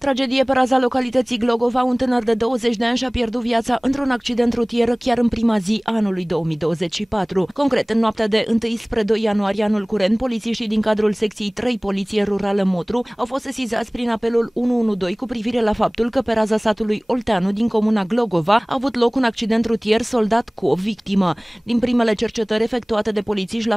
Tragedie pe raza localității Glogova, un tânăr de 20 de ani și-a pierdut viața într-un accident rutier chiar în prima zi anului 2024. Concret, în noaptea de 1 spre 2 ianuarie anul curent, polițiștii din cadrul secției 3 Poliție Rurală Motru au fost sesizați prin apelul 112 cu privire la faptul că pe raza satului Olteanu din comuna Glogova a avut loc un accident rutier soldat cu o victimă. Din primele cercetări efectuate de polițiști la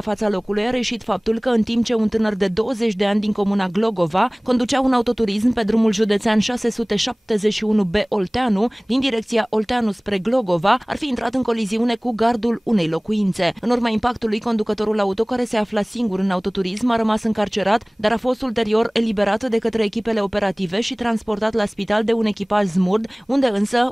fața locului a reșit faptul că în timp ce un tânăr de 20 de ani din comuna Glogova conducea un autoturism pe drumul județ județean 671B Olteanu, din direcția Olteanu spre Glogova, ar fi intrat în coliziune cu gardul unei locuințe. În urma impactului, conducătorul auto, care se afla singur în autoturism, a rămas încarcerat, dar a fost ulterior eliberat de către echipele operative și transportat la spital de un echipaj zmurd, unde însă,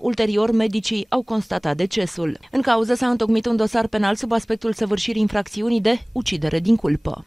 ulterior, medicii au constatat decesul. În cauză s-a întocmit un dosar penal sub aspectul săvârșirii infracțiunii de ucidere din culpă.